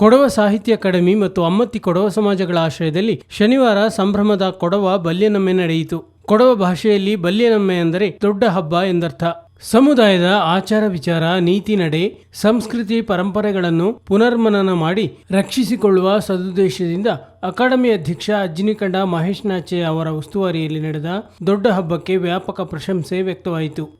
ಕೊಡವ ಸಾಹಿತ್ಯ ಅಕಾಡೆಮಿ ಮತ್ತು ಅಮ್ಮತ್ತಿ ಕೊಡವ ಸಮಾಜಗಳ ಆಶ್ರಯದಲ್ಲಿ ಶನಿವಾರ ಸಂಭ್ರಮದ ಕೊಡವ ಬಲ್ಯನಮ್ಮೆ ನಡೆಯಿತು. ಕೊಡವ ಭಾಷೆಯಲ್ಲಿ ಬಲ್ಯನಮ್ಮೆ ಅಂದರೆ ದೊಡ್ಡ ಹಬ್ಬ ಎಂದರ್ಥ. ಸಮುದಾಯದ ಆಚಾರ ವಿಚಾರ, ನೀತಿ ನಡೆ, ಸಂಸ್ಕೃತಿ ಪರಂಪರೆಗಳನ್ನು ಪುನರ್ಮನನ ಮಾಡಿ ರಕ್ಷಿಸಿಕೊಳ್ಳುವ ಸದುದ್ದೇಶದಿಂದ ಅಕಾಡೆಮಿ ಅಧ್ಯಕ್ಷ ಅಜ್ಜಿನಿಕಂಡ ಮಹೇಶ್ ನಾಚೆ ಅವರ ಉಸ್ತುವಾರಿಯಲ್ಲಿ ನಡೆದ ದೊಡ್ಡ ಹಬ್ಬಕ್ಕೆ ವ್ಯಾಪಕ ಪ್ರಶಂಸೆ ವ್ಯಕ್ತವಾಯಿತು.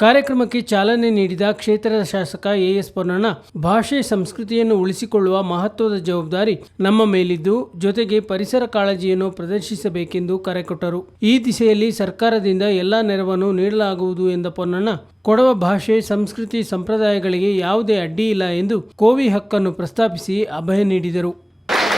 ಕಾರ್ಯಕ್ರಮಕ್ಕೆ ಚಾಲನೆ ನೀಡಿದ ಕ್ಷೇತ್ರದ ಶಾಸಕ ಎಎಸ್ ಪೊನ್ನಣ್ಣ, ಭಾಷೆ ಸಂಸ್ಕೃತಿಯನ್ನು ಉಳಿಸಿಕೊಳ್ಳುವ ಮಹತ್ವದ ಜವಾಬ್ದಾರಿ ನಮ್ಮ ಮೇಲಿದ್ದು, ಜೊತೆಗೆ ಪರಿಸರ ಕಾಳಜಿಯನ್ನು ಪ್ರದರ್ಶಿಸಬೇಕೆಂದು ಕರೆ ಕೊಟ್ಟರು. ಈ ದಿಸೆಯಲ್ಲಿ ಸರ್ಕಾರದಿಂದ ಎಲ್ಲ ನೆರವನ್ನು ನೀಡಲಾಗುವುದು ಎಂದ ಪೊನ್ನಣ್ಣ, ಕೊಡವ ಭಾಷೆ, ಸಂಸ್ಕೃತಿ ಸಂಪ್ರದಾಯಗಳಿಗೆ ಯಾವುದೇ ಅಡ್ಡಿ ಇಲ್ಲ ಎಂದು ಕೋವಿ ಹಕ್ಕನ್ನು ಪ್ರಸ್ತಾಪಿಸಿ ಅಭಯ ನೀಡಿದರು.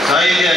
ಸಾಹಿತ್ಯ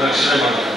ರಕ್ಷಣೆ ಮಾಡೋದು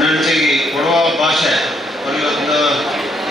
ನಂಟಿಗೆ ಕೊಡುವ ಭಾಷೆ ಒಂದು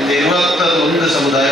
ಇದು ಇವತ್ತದು ಒಂದು ಸಮುದಾಯ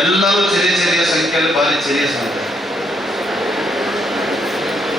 ಎಲ್ಲರೂ ಚಿರಿಯ ಚಿರಿಯ ಸಂಖ್ಯೆಯಲ್ಲಿ ಭಾರಿ ಚಿರಿಯ ಸಮುದಾಯ.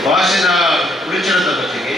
ಭಾಷೆನ ಉಳಿಚಣದ ಬಗೆಗೆ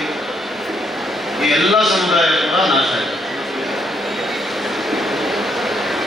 ಈ ಎಲ್ಲ ಸಮುದಾಯ ಕೂಡ ನಾಶ ಆಗಿದೆ.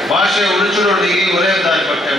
ಭಾಷೆ ಉಳಿಚುಡೋಡಿಗೆ ಒಳ್ಳೆಯದಾಗಪಟ್ಟೆ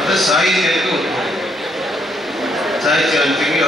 ಅದು ಸಾಹಿತ್ಯಕ್ಕೆ ಉತ್ಪನ್ನ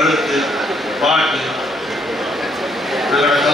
ನೃತ್ಯ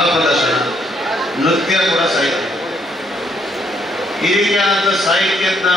ಪ್ರದರ್ಶನ ನೃತ್ಯ ಕೂಡ ಸಾಹಿತ್ಯ. ಈ ರೀತಿಯಾದಂಥ ಸಾಹಿತ್ಯದ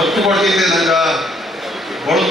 ಒತ್ತು ಕೊಡ್ತಿದ್ದೆ ನಂಗೆ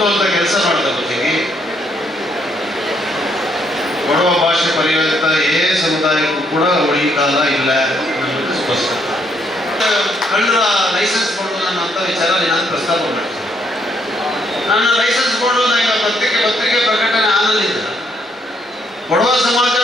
ಅಂತ ಕೆಲಸ ಮಾಡ್ತಾ ಬರ್ತೀನಿ ಕೊಡುವ ಭಾಷೆ ಪರಿವರ್ತ ಏ ಸಮುದಾಯಕ್ಕೂ ಕೂಡ ಕಾಲ ಇಲ್ಲ ಸ್ಪಷ್ಟ ಕಳ್ಳರ ಲೈಸೆನ್ಸ್ ಕೊಡೋದು ಅಂತ ವಿಚಾರ ನಾನು ಪ್ರಸ್ತಾಪ ಮಾಡ್ತೀನಿ ನನ್ನ ಲೈಸೆನ್ಸ್ ಕೊಂಡು ನನಗೆ ಪತ್ರಿಕೆ ಪತ್ರಿಕೆ ಪ್ರಕಟಣೆ ಆಗಲಿಲ್ಲ ಬಡವ ಸಮಾಜ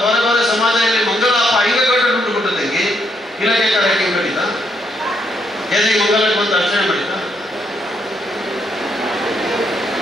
ಬೇರೆ ಬೇರೆ ಸಮಾಜ ಇಲ್ಲಿ ಮಂಗಲಾಪ ಐದು ಗಂಟೆ ದುಡ್ಡು ಕೊಟ್ಟದಂಗೆ ಇಲಾಖೆ ಕಾರ್ಯಕ್ಕೆ ಮಾಡಿದ ಎದೆ ಮಂಗಲಕ್ಕೆ ಬಂದು ಅರ್ಚನೆ ಮಾಡಿದ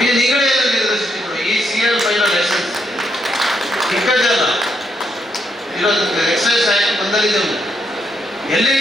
ಈ ನಿಗಡೆ ನಿರ್ದೇಶಿಸಿದ್ರು ಈ ಸಿ ಎಲ್ ಫೈಲ ಲೈಸೆನ್ಸ್ ಚಿಕ್ಕದಲ್ಲ ಇರೋದು ಎಕ್ಸೈಸ್ ಆಯ್ತು ಬಂದಲ್ಲಿದೆ ಎಲ್ಲಿ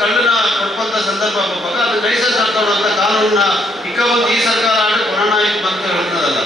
ಕಳ್ಳನ ಕೊಡುವಂತ ಸಂದರ್ಭ ಬಂದಾಗ ಅದು ಲೈಸೆನ್ಸ್ ಸರ್ಕಾರ ಕಾನೂನನ್ನ ಇಕ್ಕ ಈ ಸರ್ಕಾರ ಆಡಿ ಕೊರೋನಾ ಆಯ್ತು ಬಂತ ಹೇಳ್ತದಲ್ಲ.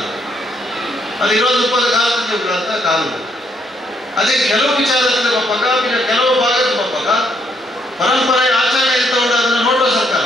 ಅದು ಇರೋದು ಉಪದ ಕಾಲದಲ್ಲಿ ಕಾನೂನು. ಅದೇ ಕೆಲವು ವಿಚಾರದಲ್ಲಿ ಬಂದಾಗ ಕೆಲವು ಭಾಗದಲ್ಲಿ ಬಂದಾಗ ಪರಂಪರೆ ಆಚರಣೆ ಅಂತ ಅದನ್ನ ನೋಡುವ ಸರ್ಕಾರ.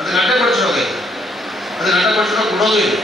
ಅದನ್ನ ಅಡ್ಡಪಡಿಸೋಕೆ ಅದನ್ನ ಅಡ್ಡಪಡಿಸೋ ಕೊಡೋದು ಇಲ್ಲ.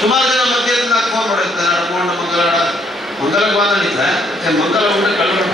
ಸುಮಾರು ಜನ ಮಧ್ಯದಿಂದ ಫೋನ್ ಮಾಡಿರ್ತಾರೆ ನಡ್ಕೊಂಡು ಮಂಗಳಾಡ ಮಂಗಲಕ್ಕೆ ಬಂದಿದ್ದೆ ಮತ್ತೆ ಮಂಗಲ ಉಂಡೆ ಕಳ್ಳರು.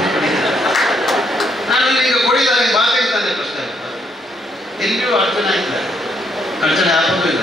ಅನುಕೂಲ ಇಲ್ಲ ಅಡಚಣೆ ಆಗೋದು ಇಲ್ಲ.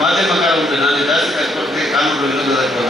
ಮಾಧ್ಯಮ ಕಾಲ ಉಂಟು, ನಾನು ಜಾಸ್ತಿ ಕಷ್ಟಪಡ್ತೀನಿ ಕಾನೂನು ವಿರೋಧದಲ್ಲಿ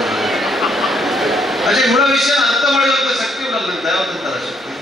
ಅದೇ ಮೂಲ ವಿಷಯ ಅರ್ಥ ಮಾಡುವಂತ ಶಕ್ತಿ ನಮ್ಮಲ್ಲಿ ದಯಾವಂತರ ಶಕ್ತಿ.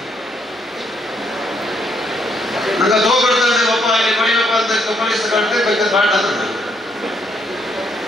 ನಂಗೆ ತೋಗೊಳ್ತಾರೆ ಒಬ್ಬ ಇಲ್ಲಿ ಬಡಿಯಪ್ಪ ಅಂತ ಪೊಲೀಸ್ ಕಟ್ಟೆ ಬೇಕಾದ್ರೆ ಬಾಟ ಅಂತ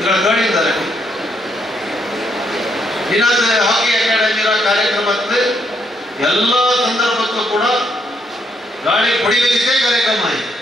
ಈಗ ಕಂಡಿದ್ದಾರೆ ಇನ್ನೊಂದು ಹಾಕಿ ಅಕಾಡೆಮಿ ಕಾರ್ಯಕ್ರಮ ಎಲ್ಲ ಸಂದರ್ಭಕ್ಕೂ ಕೂಡ ಗಾಳಿ ಪಡೆಯುವುದಕ್ಕೆ ಕಾರ್ಯಕ್ರಮ ಆಯಿತು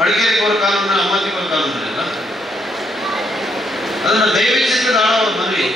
ಅಡಿಗೆರಿಗೆ ಬರೋ ಕಾನೂನು ಅಮ್ಮತ್ತಿ ಬರೋ ಕಾನೂನಿಲ್ಲ ಅದನ್ನು ದಯವಿಟ್ಟು ಆಡೋ ಮನವಿ.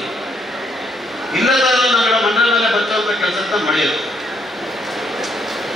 ಇಲ್ಲದ ನಮ್ಮ ಮಂಡಲ ಮೇಲೆ ಬಚ್ಚುವಂತ ಕೆಲಸ ಮಾಡಿದ್ರು.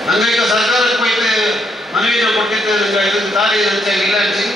ನಂಗೆ ಈಗ ಸರ್ಕಾರಕ್ಕೆ ಹೋಯ್ತು ಮನವಿನ ಕೊಟ್ಟಿದ್ದೆ, ನಂಗೆ ಇದಕ್ಕೆ ದಾರಿ ಇಲ್ಲ ಹಂಚಿ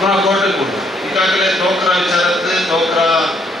ಪುನಃ ಕೋರ್ಟಿಗೆ ಕೊಟ್ಟು ಈಗಾಗಲೇ ತೋಕ್ರ ವಿಚಾರತ್ತೆ ತೋಕ್ರ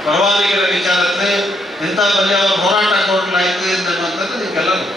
ಪರವಾನಿಗೆ ವಿಚಾರತ್ತೆ ಇಂಥ ಬಲ್ಲಿ ಅವ್ರ ಹೋರಾಟ ಅಂತ ಅನ್ನುವಂಥದ್ದು ನಿಮ್ಗೆಲ್ಲ ಗೊತ್ತು.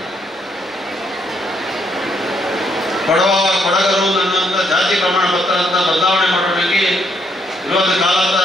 ಕೊಡವ ಕೊಡಗರು ನನ್ನಂತ ಜಾತಿ ಪ್ರಮಾಣ ಪತ್ರ ಅಂತ ಬದಲಾವಣೆ ಮಾಡಬೇಕಿ. ವಿರೋಧ ಕಾಲದ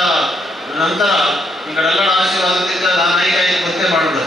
ನಂತರ ಈ ಕಡೆಲ್ಲರ ಆಶೀರ್ವಾದದಿಂದ ನಾನು ಈಗ ಗೊತ್ತೇ ಮಾಡೋದು.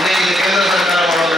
ಇದೇ ಇಲ್ಲಿ ಕೇಂದ್ರ ಸರ್ಕಾರ ಮಾಡೋದು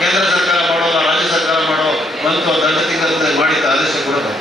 ಕೇಂದ್ರ ಸರ್ಕಾರ ಮಾಡೋದು ರಾಜ್ಯ ಸರ್ಕಾರ ಮಾಡೋ ಬಂತು ದಂಡ ತಿಂಗಳ ಮಾಡಿದ್ದ ಆದೇಶ ಕೊಡೋದು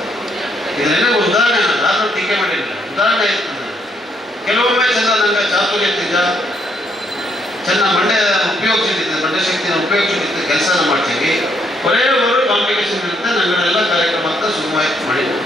ಇದನ್ನೆಲ್ಲ ಉದಾಹರಣೆ ನಾನು ಟೀಕೆ ಮಾಡಿಲ್ಲ. ಉದಾಹರಣೆ ಕೆಲವೊಮ್ಮೆ ಚಂದ ನನಗೆ ಚಾತುರ್ಯ ಚೆನ್ನ ಮಂಡ್ಯ ಒರೇ ಕಾಂಪಿಟೇಷನ್ ಇರುತ್ತೆ ನಂಗಡೆಲ್ಲ ಕಾರ್ಯಕ್ರಮ ಅಂತ ಸುಮಾರು ಮಾಡಿದ್ರು.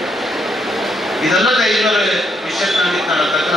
ಇದೆಲ್ಲ ಇನ್ನೊಂದು ವಿಷಯ ಕಾಣತಕ್ಕ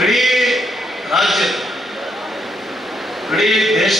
ಇಡೀ ರಾಜ್ಯ, ಇಡೀ ದೇಶ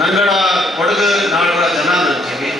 ನಂಗಡ ಕೊಡಗ ನಾಡುಗಳ ಜನ ನಂತೀವಿ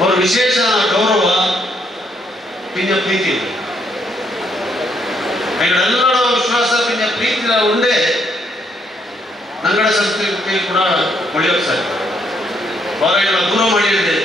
ಅವ್ರ ವಿಶೇಷ ಗೌರವ ಪಿಂಜ ಪ್ರೀತಿ. ಎಲ್ಲರ ವಿಶ್ವಾಸ ಪಿಂಜ ಪ್ರೀತಿನ ಉಂಡೆ ನಂಗಡ ಸಂಸ್ಕೃತಿ ಕೂಡ ಬೆಳೆಯೋಕೆ ಸಾಧ್ಯ. ಹೊರಗೆಲ್ಲ ದೂರ ಮಾಡಿದ್ರೆ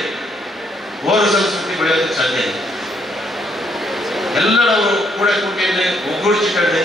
ಓರ ಸಂಸ್ಕೃತಿ ಬೆಳೆಯೋದಕ್ಕೆ ಸಾಧ್ಯ ಎಲ್ಲರವರು ಕೂಡ ಕೂಟಿಂದು ಒಗ್ಗೂಡಿಸಿಕೊಂಡೆ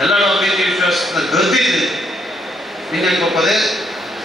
ಎಲ್ಲರ ಪ್ರೀತಿ ವಿಶ್ವಾಸನ ಗದ್ದಿದ್ದು ನಿನ್ನೆ ಕೊಪ್ಪದೆ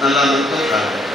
ನಲ್ಲ ಪ್ರಾರಂಭ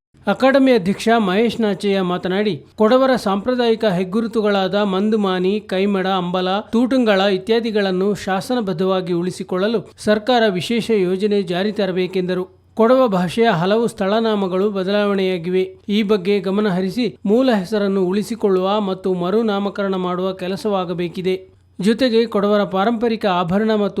ಅಕಾಡೆಮಿ ಅಧ್ಯಕ್ಷ ಮಹೇಶ್ ನಾಚಯ್ಯ ಮಾತನಾಡಿ, ಕೊಡವರ ಸಾಂಪ್ರದಾಯಿಕ ಹೆಗ್ಗುರುತುಗಳಾದ ಮಂದುಮಾನಿ, ಕೈಮಡ, ಅಂಬಲ ತೂಟುಂಗಳ ಇತ್ಯಾದಿಗಳನ್ನು ಶಾಸನಬದ್ಧವಾಗಿ ಉಳಿಸಿಕೊಳ್ಳಲು ಸರ್ಕಾರ ವಿಶೇಷ ಯೋಜನೆ ಜಾರಿ ತರಬೇಕೆಂದರು. ಕೊಡವ ಭಾಷೆಯ ಹಲವು ಸ್ಥಳನಾಮಗಳು ಬದಲಾವಣೆಯಾಗಿವೆ. ಈ ಬಗ್ಗೆ ಗಮನಹರಿಸಿ ಮೂಲ ಹೆಸರನ್ನು ಉಳಿಸಿಕೊಳ್ಳುವ ಮತ್ತು ಮರುನಾಮಕರಣ ಮಾಡುವ ಕೆಲಸವಾಗಬೇಕಿದೆ. ಜೊತೆಗೆ ಕೊಡವರ ಪಾರಂಪರಿಕ ಆಭರಣ ಮತ್ತು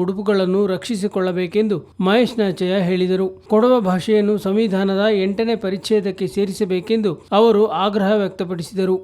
ಉಡುಪುಗಳನ್ನು ರಕ್ಷಿಸಿಕೊಳ್ಳಬೇಕೆಂದು ಮಹೇಶ್ ನಾಚಯ್ಯ ಹೇಳಿದರು ಕೊಡವ ಭಾಷೆಯನ್ನು ಸಂವಿಧಾನದ ಎಂಟನೇ ಪರಿಚ್ಛೇದಕ್ಕೆ ಸೇರಿಸಬೇಕೆಂದು ಅವರು ಆಗ್ರಹ ವ್ಯಕ್ತಪಡಿಸಿದರು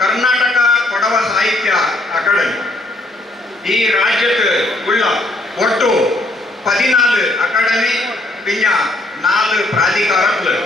ಕರ್ನಾಟಕ ಕೊಡವ ಸಾಹಿತ್ಯ ಅಕಾಡೆಮಿ ಈ ರಾಜ್ಯಕ್ಕೆ ಉಳ್ಳ ಒಟ್ಟು பதினாலு அகாடமி பின்ன நாலு பிராதிகாரங்கள்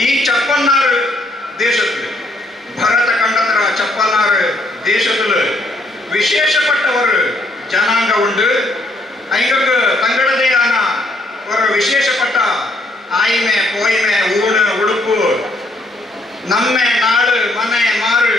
ಈ ಚಪ್ಪನ್ನಾರು ದೇಶದಲ್ಲಿ ಭರತ ಕಂಡದ್ರ ಚಪ್ಪನ್ನಾರು ದೇಶದಲ್ಲಿ விசேஷப்பட்டவர் ஜனாங்க உண்டு ஐங்களுக்கு தங்களதையான ஒரு விசேஷப்பட்ட ஆய்மை போய்மை ஊடு உடுப்பு நம்மೆ ನಾಡು ಮನೆ ಮಾರು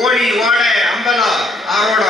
ಓಣಿ ಓಡೆ ಅಂಬಲ ಆರೋಡ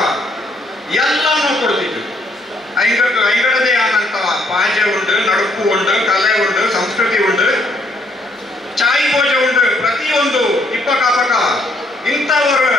ಎಲ್ಲಾನು ಕೊಡ್ತಿದ್ರು ಐಂಗಕ್ಕೆ ಐಂಗಡದೇ ಆದಂತ ಪಾಜೆ ಉಂಡು ನಡುಪು ಉಂಡು ಕಲೆ ಉಂಡು ಸಂಸ್ಕೃತಿ ಉಂಡು ಚಾಯ್ ಭೋಜ ಉಂಡು ಪ್ರತಿಯೊಂದು ಇಪ್ಪಕಾಪಕ ಇಂಥವರು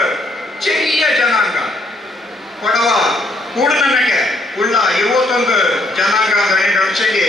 ಪರೀಕ್ಷೆಗೆ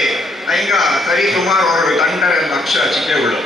ಈಗ ಸರಿ ಸುಮಾರು ಅವರು ಗಂಡರ ಲಕ್ಷ ಚಿಟ್ಟೆಗಳು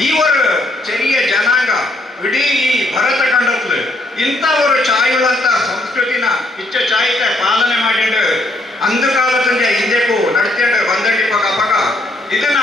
ಈವರು ಚರಿಯ ಜನಾಂಗ, ಇಡೀ ಈ ಭರತ ಕಂಡತ್ಲು ಇಂಥವರು ಚಾಯುಳಂತ ಸಂಸ್ಕೃತಿನ ಇಚ್ಛ ಚಾಯಿತ ಪಾಲನೆ ಮಾಡಿಂಡು ಅಂದ ಕಾಲದಿಂದ ಹಿಂದೆಕ್ಕೂ ನಡೆತೇಂಡು ಬಂದಡಿಪ್ಪ ಕಪಕ ಇದನ್ನ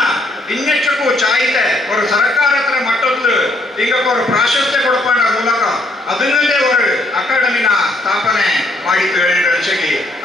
ಇನ್ನೆಚ್ಚಕ್ಕೂ ಚಾಯಿತ ಅವರು ಸರ್ಕಾರ ಹತ್ರ ಮಟ್ಟದ್ಲು ಈಗ ಅವರು ಪ್ರಾಶಸ್ತ್ಯ ಕೊಡಕೊಂಡ ಮೂಲಕ ಅದನ್ನಲ್ಲೇ ಅವರು ಅಕಾಡೆಮಿನ ಸ್ಥಾಪನೆ ಮಾಡಿತ್ತು ಹೇಳಿದ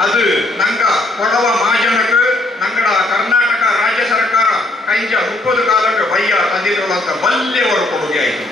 ಅದು ನಂಗ ಕೊಡವ ಮಹಾಜನಕ್ಕೆ ನಂಗಡ ಕರ್ನಾಟಕ, ರಾಜ್ಯ ಸರ್ಕಾರ ಕೈಜ ಮುಪ್ಪದು ಕಾಲಕ್ಕೆ ಬಯ್ಯ ತಂದಿರುವಂತ ಬಲ್ಲೆಯವರು ಕೊಡುಗೆ ಆಯಿತು.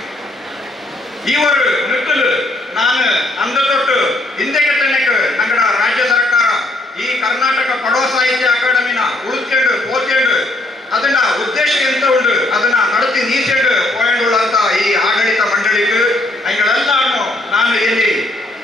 ಇವರು ನಿಟ್ಟಲು ನಾನು ಅಂದ ತೊಟ್ಟು ಹಿಂದೆಗೆ ತನಕ ನಂಗಡ ರಾಜ್ಯ ಸರ್ಕಾರ ಈ ಕರ್ನಾಟಕ ಪಡೋ ಸಾಹಿತ್ಯ ಅಕಾಡೆಮಿನ ಉಳಿಸ್ಕೊಂಡು ಪೋತ್ಕೊಂಡು ಅದನ್ನ ಉದ್ದೇಶ ಎಂತ ಉಂಡು ಅದನ್ನ ನಡತಿ ನೀಸೆಂಡು ಪೋಯಂಡುಳ್ಳಂತ ಈ ಆಡಳಿತ ಮಂಡಳಿಗೆ ಅವುಗಳೆಲ್ಲಾನು ನಾನು ಇಲ್ಲಿ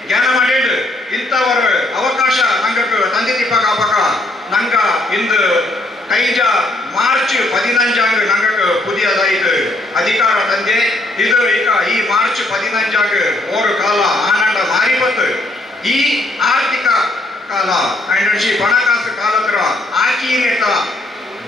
ಜ್ಞಾನ ಮಾಡಿಂಡು ಇಂಥವರ ಅವಕಾಶ ನಂಗಕ್ಕೆ ತಂದಿದ್ದಿಪ್ಪಾಗ ಅಪಕ ನಂಗ ಇಂದು ಕೈಜ ಮಾರ್ಚ್ ಪದಿನಂಜಾಂಗ್ ನಂಗಕ್ಕೆ ಪುದಿಯದಾಯಿತು ಅಧಿಕಾರ ತಂದೆ ಇದು ಈಗ ಈ ಮಾರ್ಚ್ ಪದಿನಂಜಾಂಗ್ ಮೂರು ಕಾಲ ಆನಂದ ಮಾರಿಬತ್ತು ಈ ಆರ್ಥಿಕ ಕಾಲ ಶ್ರೀ ಹಣಕಾಸು ಕಾಲತ್ರ ಆಕೀನೇತ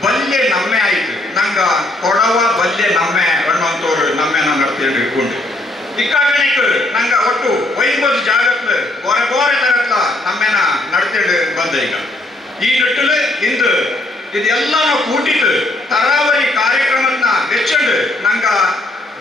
ಬಲ್ಲೆ ನಮ್ಮೆ ಆಯ್ತು. ನಂಗ ಕೊಡವ ಬಲ್ಲೆ ನಮ್ಮೆ ಅನ್ನೋಂಥವ್ರು ನಮ್ಮೆನ ನಡ್ತಿಕೊಂಡು ಇಟ್ಕೊಂಡು ಇಕ್ಕಾಗಣಿಕ ನಂಗ ಒಟ್ಟು ಒಂಬತ್ತು ಜಾಗತ್ಲು ಬೋರೆ ಬೋರೆ ತರತ್ಲ ನಮ್ಮೆನ ನಡ್ತೇಳಿ ಬಂದ ಈಗ. ಈ ನಿಟ್ಟಲು ಇಂದು ಇದೆಲ್ಲಾನು ಕೂಟಿಟ್ಟು ತರಾವರಿ ಕಾರ್ಯಕ್ರಮನ ಬೆಚ್ಚಂಡು ನಂಗ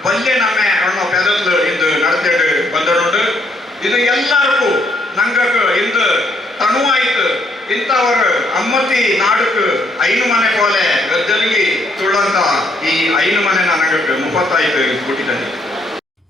ಬಲ್ಲೆ ನಮ್ಮೆ ಅನ್ನೋ ಪೆದತ್ಲು ಇಂದು ನಡ್ತೇಳಿ ಬಂದನುಂಡು ಇದು ಎಲ್ಲರಿಗೂ ನಂಗಕ್ಕೆ ಇಂದು ತನುವಾಯಿತು ಇಂಥವರ ಅಮ್ಮತಿ ನಾಡಕ್ಕೆ ಐನು ಮನೆ ಕೋಲೆ ಗದ್ದಲಿಗೆ ತುಳ್ಳಂತ ಈ ಐನು ಮನೆ ನನಗಕ್ಕೆ ಮುಪ್ಪತ್ತಾಯ್ತು ಕೊಟ್ಟಿದ್ದಾನೆ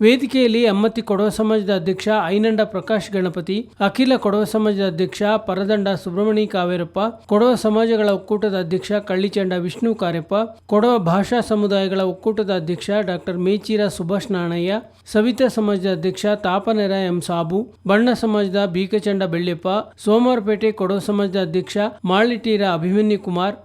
ವೇದಿಕೆಯಲ್ಲಿ ಅಮ್ಮತ್ತಿ ಕೊಡವ ಸಮಾಜದ ಅಧ್ಯಕ್ಷ ಐನಂಡ ಪ್ರಕಾಶ್ ಗಣಪತಿ, ಅಖಿಲ ಕೊಡವ ಸಮಾಜದ ಅಧ್ಯಕ್ಷ ಪರದಂಡ ಸುಬ್ರಹ್ಮಣಿ ಕಾವೇರಪ್ಪ, ಕೊಡವ ಸಮಾಜಗಳ ಒಕ್ಕೂಟದ ಅಧ್ಯಕ್ಷ ಕಳ್ಳಿಚಂಡ ವಿಷ್ಣು ಕಾರ್ಯಪ್ಪ, ಕೊಡವ ಭಾಷಾ ಸಮುದಾಯಗಳ ಒಕ್ಕೂಟದ ಅಧ್ಯಕ್ಷ ಡಾಕ್ಟರ್ ಮೇಚೀರ ಸುಭಾಷ್ ನಾಣಯ್ಯ ಸವಿತಾ ಸಮಾಜದ ಅಧ್ಯಕ್ಷ ತಾಪನೆರ ಎಂ ಸಾಬು, ಬಣ್ಣ ಸಮಾಜದ ಬೀಕಚಂಡ ಬೆಳ್ಳಪ್ಪ ಸೋಮವಾರಪೇಟೆ ಕೊಡವ ಸಮಾಜದ ಅಧ್ಯಕ್ಷ ಮಾಳಿಟೀರ ಅಭಿಮನ್ಯು ಕುಮಾರ್,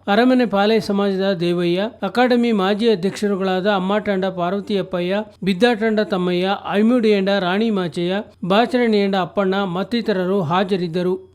ಅರಮನೆ ಪಾಲೆ ಸಮಾಜದ ದೇವಯ್ಯ, ಅಕಾಡೆಮಿ ಮಾಜಿ ಅಧ್ಯಕ್ಷರುಗಳಾದ ಅಮ್ಮಾಟಂಡ ಪಾರ್ವತಿಯಪ್ಪಯ್ಯ, ಬಿದ್ದಾಟಂಡ ತಮ್ಮಯ್ಯ, ಐಮುಡಿಯಂಡ ರಾಣಿ ಮಾಚಯ್ಯ, ಬಾಚರಣಿಯಂಡ ಅಪ್ಪಣ್ಣ ಮತ್ತಿತರರು ಹಾಜರಿದ್ದರು.